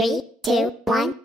Three, two, one,